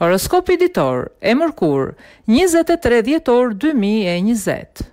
Horoskopi ditor, e mërkur, 23 dhjetor 2020.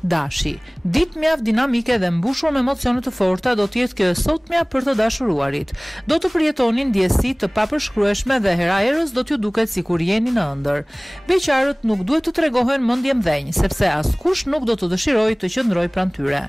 Dashi, ditë mjaft dinamike dhe mbushur me emocione të forta do të jetë kjo e sotmja për të dashuruarit. Do të përjetoni ndjesi të papërshkrueshme dhe herë-herës do t'ju duket sikur jeni në ëndërr. Beqarët nuk duhet të tregohen mendjemëdhenj, sepse askush nuk do të dëshirojë të qëndrojë pranë tyre.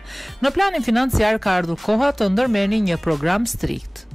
Në planin financiar ka ardhur koha të ndërmerrni një program strikt.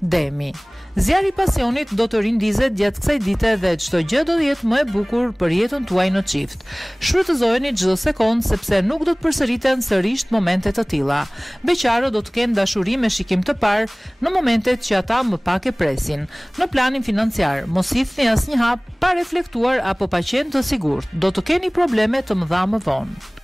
Demi. Zjarri i pasionit do të rindizet gjatë kësaj dite dhe çdo gjë do të jetë më e bukur për jetën tuaj në çift. Shfrytëzojeni çdo sekondë sepse nuk do të përsëriten sërish momente të tilla. Beqarët do të kenë dashuri me shikim të parë në momentet që ata më pak e presin. Në planin financiar, mos hidhni asnjë hap pa reflektuar apo pa qenë të sigurt, do të keni probleme të mëdha më vonë.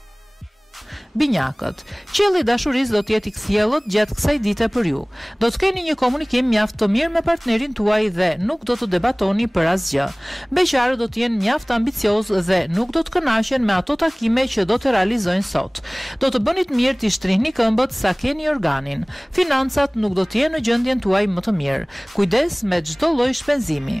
Binjakët, Qielli i dashurisë do të jetë i kthjellët gjatë kësaj dite për ju. Do të keni një komunikim mjaft të mirë me partnerin tuaj dhe nuk do të debatoni për asgjë. Beqarët do të jenë mjaft ambiciozë dhe nuk do të kënaqen me ato takime që do të realizojnë sot. Do të bënit mirë t'i shtrihni këmbët sa keni jorganin. Financat nuk do të jenë në gjendjen tuaj më të mirë. Kujdes me çdo lloj shpenzimi.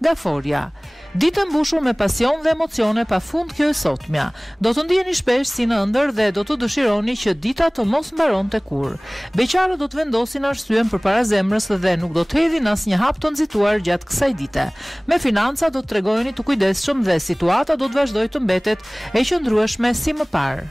Gaforja. Ditë e mbushur me pasion dhe emocione pafund kjo e sotmja. Do të ndiheni shpesh si në ëndërr dhe do të dëshironi që dita të mos mbaronte kurrë. Beqarët do të vendosin arsyen përpara zemrës dhe nuk do të hedhin asnjë hap të nxituar gjatë kësaj dite. Me financa do të tregoheni të kujdesshëm dhe situata do të vazhdojë të mbetet e qëndrueshme si më parë.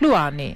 Luani.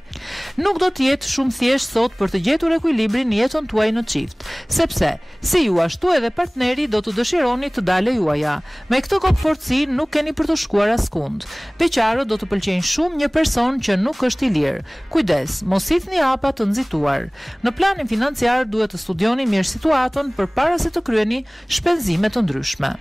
Nuk do të jetë shumë thjeshtë sot për të gjetur ekuilibrin në jetën tuaj në çift, sepse, si ju ashtu edhe partneri do të dëshironi të dalë e juaja. Me këtë kokëfortësi nuk keni për të shkuar askund. Beqarët do të pëlqejnë shumë një person që nuk është i lirë. Kujdes, mos hidhni hapa të nxituar. Në planin financiar duhet të studioni mirë situatën përpara se të kryeni shpenzime të ndryshme.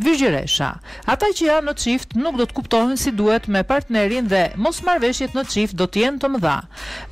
Virgjëresha, Ata që janë në çift nuk do të kuptohen si duhet me partnerin dhe mosmarrëveshjet në çift do të jenë të mëdha.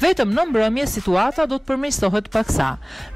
Vetëm në mbrëmje situata do të përmirësohet paksa.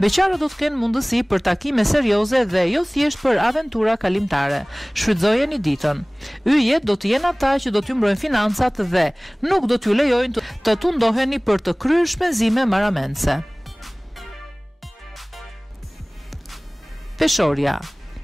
Beqarët do të kenë mundësi për takime serioze dhe jo thjesht për aventura kalimtare. Shfrytëzojeni ditën. Yjet do të jenë ata që do t'ju mbrojnë financat dhe nuk do t'ju lejojnë të tundoheni për të kryer shpenzime marramendëse. Peshorja,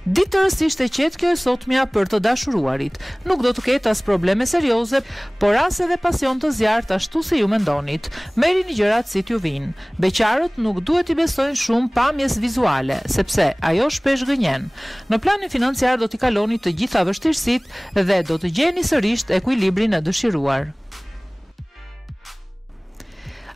Ditë tërësisht e qetë kjo e sotmja për të dashuruarit. Nuk do të ketë as probleme serioze, por as edhe pasion të zjarrtë ashtu si ju mendonit. Merrini gjërat si t'ju vijnë. Beqarët nuk duhet t'i besojnë shumë pamjes vizuale, sepse ajo shpesh gënjen. Në planin financiar do t'i kaloni të gjitha vështirësitë dhe do të gjeni sërisht ekuilibrin e dëshiruar.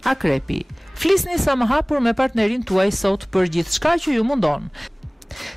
Akrepi, Flisni sa më hapur me partnerin tuaj sot për gjithçka që ju mundon,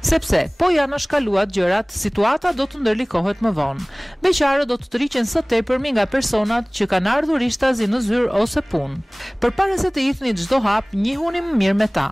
sepse po i anashkaluat gjërat, situata do të ndërlikohet më vonë. Beqarët do të tërhiqen së tepërmi nga personat që kanë ardhur rishtazi në zyrë ose punë. Përpara se të hidhni çdo hap, njihuni më mirë me ta.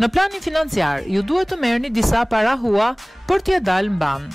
Në planin financiar, ju duhet të merrni disa para hua për t'ia dalë mbanë.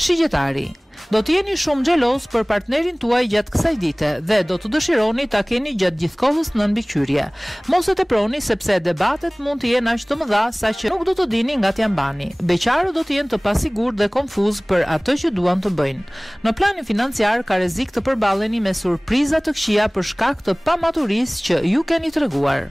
Shigjetari, Do të jeni shumë xhelozë për partnerin tuaj gjatë kësaj dite dhe do të dëshironi ta keni gjatë gjithë kohës nën mbikëqyrje. Mos e teproni sepse debatet mund të jenë aq të mëdha saqë nuk do të dini nga t'ia mbani. Beqarët do të jenë të pasigurt dhe konfuzë për atë që duan të bëjnë. Në planin financiar ka rrezik të përballeni me surpriza të këqija për shkak të pamaturisë që ju keni treguar.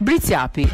Bricjapi,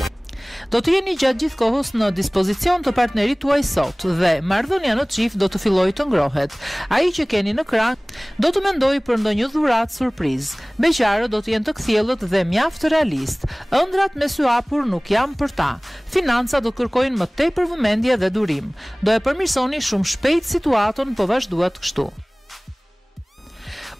Do të jeni gjatë gjithë kohës në dispozicion të partnerit tuaj sot dhe marrëdhënia në çift do të fillojë të ngrohet. Ai që keni në krah do të mendojë për ndonjë dhuratë surprizë. Beqarët do të jenë të kthjellët dhe mjaft realistë. Ëndrrat me sy hapur nuk janë për ta. Financat do të kërkojnë më tepër vëmendje dhe durim. Do e përmirësoni shumë shpejt situatën po vazhduat kështu.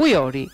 Ujori.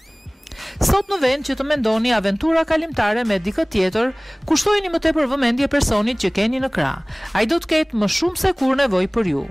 Sot në vend që të mendoni aventura kalimtare me dikë tjetër, kushtojini më tepër vëmendje personit që keni në krah. Ai do të ketë më shumë se kurrë nevojë për ju.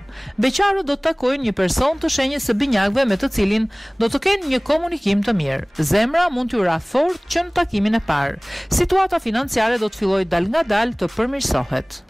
Beqarët do të takojnë një person të shenjës së binjakëve me të cilin do të kenë një komunikim të mirë. Zemra mund t'ju rrahë fort që në takimin e parë. Situata financiare do të fillojë dalngadalë të përmirësohet.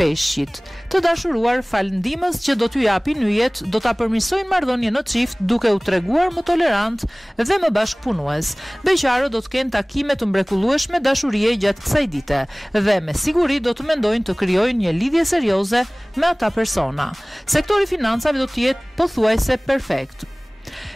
Peshqit, të dashuruar falë ndihmës që do t'ju japin yjet, do ta përmirësojnë marrëdhënien në çift duke u treguar më tolerantë dhe më bashkëpunues. Beqarët do të kenë takime të mrekullueshme dashurie gjatë kësaj dite dhe me siguri do të mendojnë të krijojnë një lidhje serioze me ata persona. Sektori i financave do të jetë pothuajse perfekt.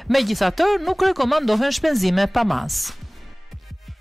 Megjithatë, nuk rekomandohen shpenzime pa masë.